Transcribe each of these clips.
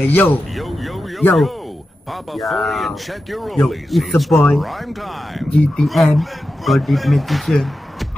Yo. Yo, yo, yo, Yo. yo. Papa Yo. 40 and check your Yo, rollies. it's a boy. GTN Golden Magician.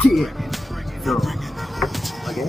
Yeah So Okay.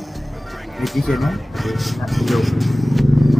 Magician eh? Tunjuk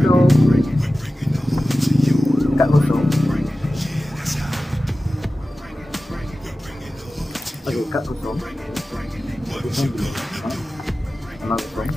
So Kat kosong Okay, kat kosong Kosong dulu ha? Memang kosong?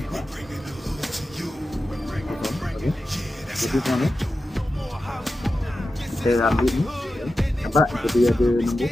Kosong, okay Jadi ni Kita ambil ni. Nampak? Jadi ada nombor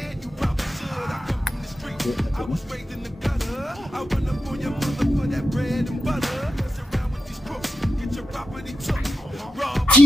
Okay, satu ni G